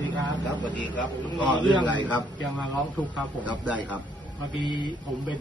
ดีครับครับสวัสดีครับผมก็เรื่องอะไรครับจะมาร้องทุกข์ครับผมครับได้ครับพอดีผมเป็น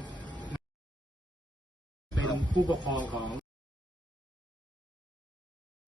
เป็นผู้ปกครองของ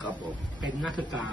ครับผมเป็นนักศึกษา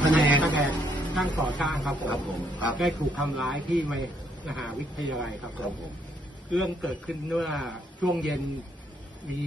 แผนกแผนกช่างก่อสร้างครับผครับมผมครับได้ถูกทำร้ายที่มหาวิทยาลัยครับครับผมเรื่องเกิดขึ้นเมื่อช่วงเย็นมี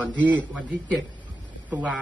วันที่วันที่เจ็ดตุลา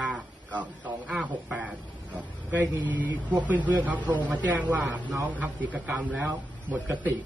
ครับ สองห้าหกแปดครับ ได้มีพวกเพื่อนๆครับโทรมาแจ้งว่าน้องทำกิจกรรมแล้วหมดสติ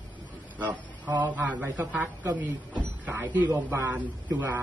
ครับ พอผ่านไปสักพักก็มีสายที่โรงพยาบาลจุฬา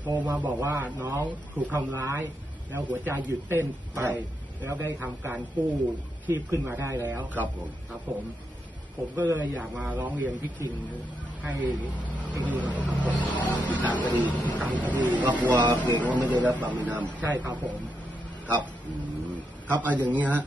โทรมาบอกว่าน้องถูกทำร้าย แล้วหัวใจหยุดเต้นไปแล้วได้ทำการกู้ชีพขึ้นมาได้แล้ว ครับผม ครับผม ผมก็เลยอยากมาร้องเรียนพี่จริงให้ให้ดูหน่อยครับผมติดตามคดี ตามคดี ก็กลัวเกรงว่าไม่ได้รับความเป็นธรรมใช่ครับผม ครับอืมครับเอาอย่างนี้ฮะ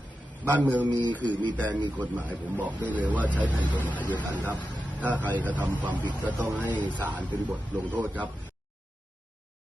บ้านเมืองมีคือมีแปลงมีกฎหมาย ผมบอกได้เลยว่าใช้แผนกฎหมายเดียวกันครับ ถ้าใครกระทำความผิดก็ต้องให้ศาลเป็นบทลงโทษครับ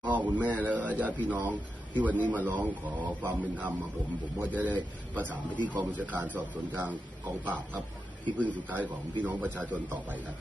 พ่อคุณแม่แล้วก็ญาติพี่น้องที่วันนี้มาร้องขอความเป็นธรรมมาผม ผมก็จะได้ประสานไปที่กองบัญชาการสอบสวนกลางกองปราบครับ ที่พึ่งสุดท้ายของพี่น้องประชาชนต่อไปครับ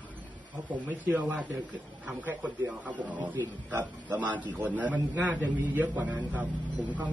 เพราะผมไม่เชื่อว่าจะทำแค่คนเดียวครับผมพี่จริงครับประมาณกี่คนนะมันน่าจะมีเยอะกว่านั้นครับ ผมต้อง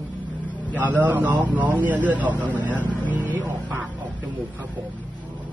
อ่าแล้วน้องน้องเนี่ยเลือดออกทางไหนฮะมีออกปากออกจมูกครับผม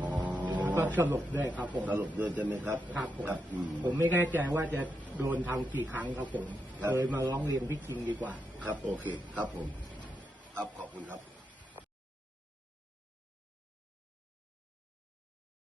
อ๋อแล้วก็สลบด้วยครับผมสรุปด้วยใช่ไหมครับครับผม ครับอืม ผมไม่แน่ใจว่าจะโดนทำกี่ครั้งครับผมครับ เลยมาร้องเรียนพี่คิงดีกว่า ครับโอเคครับผม ครับขอบคุณครับ